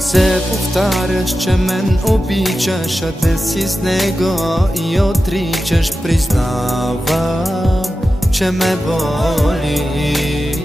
Се повтаряш, че мен обичаш, а днес си с него и отричаш. Признавам, че ме боли.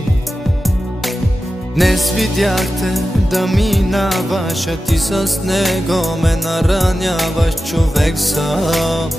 Днес видяхте да минаваш, а ти с него ме нараняваш. Човек съм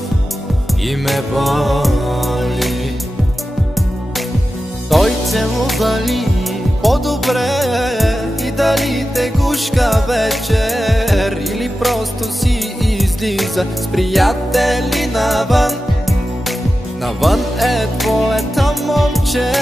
и ме боли. Той целува ли по-добре гушка вечер Или просто си излиза с приятели навън. Навън е твоята момче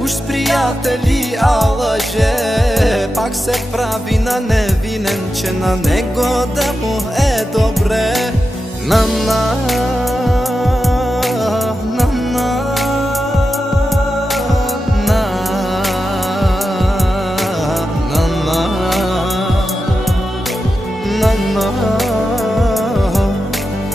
Уж с приятели, а лъже. Пак се прави на невинен, че на него да му е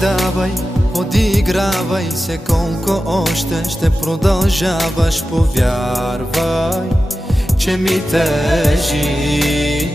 Давай, подигравай се колко още ще продължаваш. Повярвай, че ми тежи.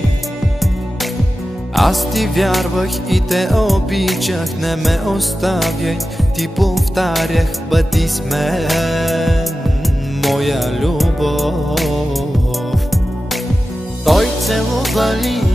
Аз ти вярвах и те обичах, не ме оставяй Ти повтарях, бъди с мен, моя любов. Той целува ли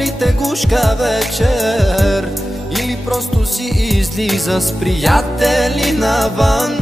дали гушка вечер Или просто си излиза с приятели навън.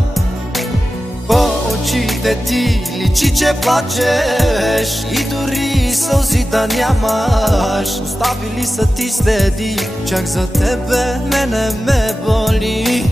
По очите ти личи, че плачеш И дори сълзи да нямаш. Оставили са ти следи Чак за тебе мене ме боли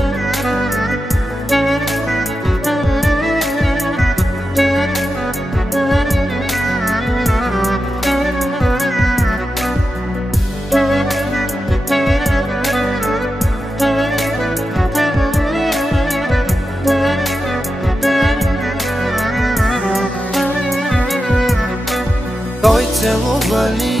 Той целува ли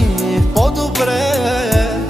по-добре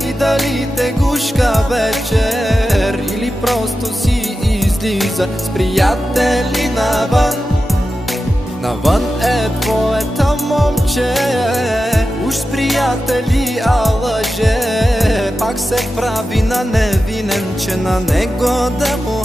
и дали те гушка вечер Или просто си излиза с приятели навън. Навън е твоята момче Уж с приятели, а лъже. Пак се прави на невинен, че на него да му